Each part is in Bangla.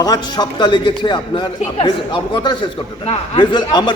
পাঁচ সপ্তাহ লেগেছে আপনার আমার কথাটা শেষ করতে আমার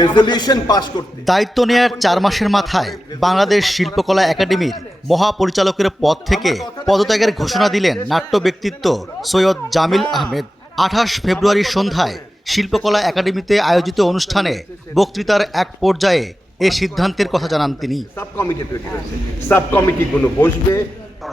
রেজলিউশন পাস করতে। দায়িত্ব নেয়ার চার মাসের মাথায় বাংলাদেশ শিল্পকলা একাডেমির মহাপরিচালকের পদ থেকে পদত্যাগের ঘোষণা দিলেন নাট্য ব্যক্তিত্ব সৈয়দ জামিল আহমেদ। আঠাশ ফেব্রুয়ারি সন্ধ্যায় শিল্পকলা একাডেমিতে আয়োজিত অনুষ্ঠানে বক্তৃতার এক পর্যায়ে এ সিদ্ধান্তের কথা জানান তিনি। সাব কমিটি তৈরি হয়েছে সাব কমিটিগুলো বসবে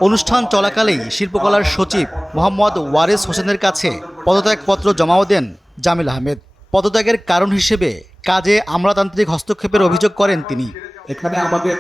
অনুষ্ঠান চলাকালেই শিল্পকলার সচিব মোহাম্মদ ওয়ারেস হোসেনের কাছে পদত্যাগপত্র জমাও দেন জামিল আহমেদ। পদত্যাগের কারণ হিসেবে কাজে আমলাতান্ত্রিক হস্তক্ষেপের অভিযোগ করেন তিনি। এখানে আমাদের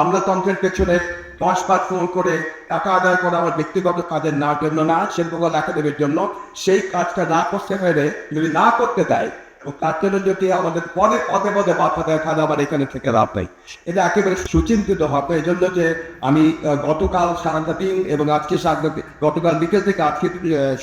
আমলাতন্ত্রের পেছনে দশ ফোন করে টাকা আদায় করা আমার ব্যক্তিগত কাজের না জন্য না, শিল্পকলা একাডেমির জন্য সেই কাজটা না করতে পেরে যদি না করতে দেয় ও তার জন্য যদি আমাদের পরে পদে পদে মাথা দেয় তাহলে আমার এখানে থেকে লাভ নেই। এটা একেবারে সুচিন্তিত হবে এই জন্য যে আমি গতকাল সারাটা দিন এবং আজকে সারাটা গতকাল বিকেল থেকে আজকে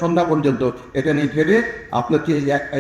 সন্ধ্যা পর্যন্ত এটা নিয়ে ভেবে আপনাকে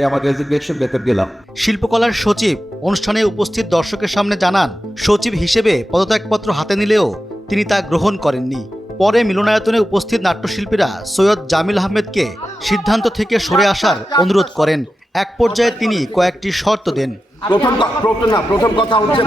আমার রেজিগনেশন লেটার দিলাম। শিল্পকলার সচিব অনুষ্ঠানে উপস্থিত দর্শকের সামনে জানান, সচিব হিসেবে পদত্যাগপত্র হাতে নিলেও তিনি তা গ্রহণ করেননি। পরে মিলনায়তনে উপস্থিত নাট্যশিল্পীরা সৈয়দ জামিল আহমেদকে সিদ্ধান্ত থেকে সরে আসার অনুরোধ করেন। এক পর্যায়ে তিনি কয়েকটি শর্ত দেন। প্রথম প্রথম না, প্রথম কথা হচ্ছে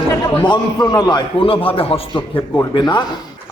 মন্ত্রণালয় কোনোভাবে হস্তক্ষেপ করবে না।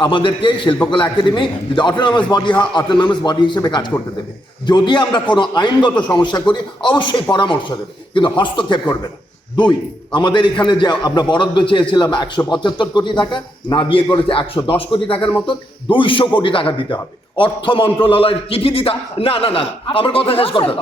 আমাদেরকে শিল্পকলা একাডেমি যদি অটোনমাস বডি হয় অটোনমাস বডি হিসেবে কাজ করতে দেবে। যদি আমরা কোনো আইনগত সমস্যা করি, অবশ্যই পরামর্শ দেবে, কিন্তু হস্তক্ষেপ করবে না। দুই, আমাদের এখানে যে আমরা বরাদ্দ চেয়েছিলাম একশো পঁচাত্তর কোটি টাকা, না দিয়ে করেছে একশো দশ কোটি টাকার মতো দুইশো কোটি টাকা দিতে হবে। অর্থ মন্ত্রণালয়ের চিঠি দিতে। না না না না, আমার কথা শেষ করতে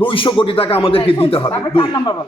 দুইশো কোটি টাকা আমাদেরকে দিতে হবে।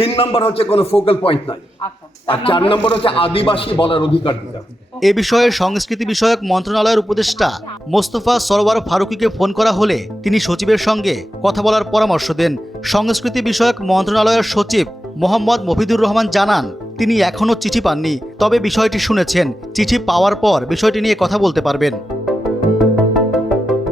তিন নম্বর হচ্ছে কোনো ফোকাল পয়েন্ট নাই। আচ্ছা আর চার নম্বর হচ্ছে আদিবাসী বলার অধিকার দিতে হবে। এ বিষয়ে সংস্কৃতি বিষয়ক মন্ত্রণালয়ের উপদেষ্টা মোস্তফা সরোয়ার ফারুকিকে ফোন করা হলে তিনি সচিবের সঙ্গে কথা বলার পরামর্শ দেন। সংস্কৃতি বিষয়ক মন্ত্রণালয়ের সচিব মোহাম্মদ মফিদুর রহমান জানান তিনি এখনও চিঠি পাননি। তবে বিষয়টি শুনেছেন। চিঠি পাওয়ার পর বিষয়টি নিয়ে কথা বলতে পারবেন।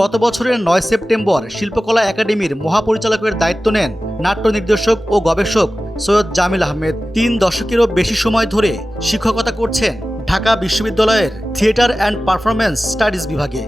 গত বছরের নয় সেপ্টেম্বর শিল্পকলা একাডেমির মহাপরিচালকের দায়িত্ব নেন নাট্য নির্দেশক ও গবেষক সৈয়দ জামিল আহমেদ। তিন দশকেরও বেশি সময় ধরে শিক্ষকতা করছেন ঢাকা বিশ্ববিদ্যালয়ের থিয়েটার অ্যান্ড পারফরমেন্স স্টাডিজ বিভাগে।